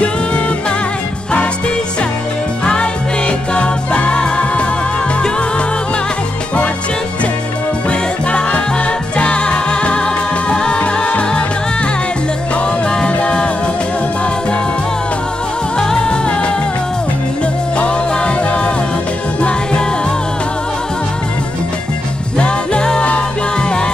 you